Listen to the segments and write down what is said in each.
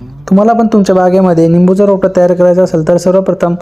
तुम्हाला पण तुमच्या बागेमध्ये निंबूचं रोपटं तयार करायचं असेल तर सर्वप्रथम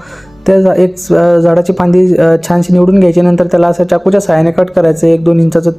त्या झा एक झाडाची फांदी छानशी निवडून घ्यायची. नंतर त्याला असं चाकूच्या सहाय्याने कट करायचं एक दोन इंचाचं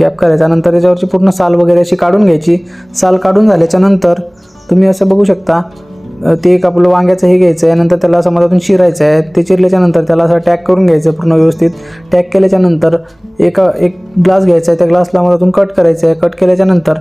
गॅप करायचा. नंतर त्याच्यावरची पूर्ण साल वगैरे अशी काढून घ्यायची. साल काढून झाल्याच्यानंतर तुम्ही असं बघू शकता ते एक आपलं वांग्याचं हे घ्यायचं आहे. नंतर त्याला असं मधातून चिरायचं आहे. ते चिरल्याच्यानंतर त्याला असं टॅग करून घ्यायचं आहे पूर्ण व्यवस्थित. टॅग केल्याच्यानंतर एका एक ग्लास घ्यायचा आहे. त्या ग्लासला मधातून कट करायचं आहे. कट केल्याच्यानंतर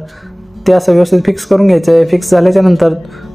ते असं व्यवस्थित फिक्स करून घ्यायचं आहे फिक्स झाल्याच्यानंतर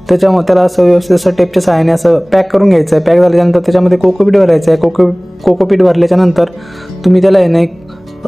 त्याच्यामुळे त्याला असं व्यवस्थित असं टेपच्या सहाय्याने असं पॅक करून घ्यायचं आहे पॅक झाल्याच्यानंतर त्याच्यामध्ये कोकोपीट भरायचं आहे कोको कोकोपीट भरल्याच्यानंतर तुम्ही त्याला आहे ना एक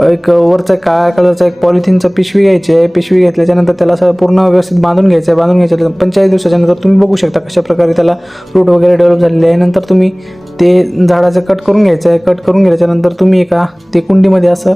एक वरचा काळ्या कलरचा एक पॉलिथिनचं पिशवी घ्यायची आहे. पिशवी घेतल्याच्यानंतर त्याला असं पूर्ण व्यवस्थित बांधून घ्यायचं आहे बांधून घ्यायचं पंचेचाळीस दिवसाच्या नंतर तुम्ही बघू शकता कशा प्रकारे त्याला रूट वगैरे डेव्हलप झालेले आहे. नंतर तुम्ही ते झाडाचं कट करून घ्यायचं आहे कट करून घेतल्याच्यानंतर तुम्ही एका ते कुंडीमध्ये असं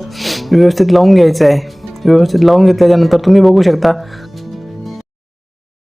व्यवस्थित लावून घ्यायचं आहे व्यवस्थित लावून घेतल्याच्यानंतर तुम्ही बघू शकता.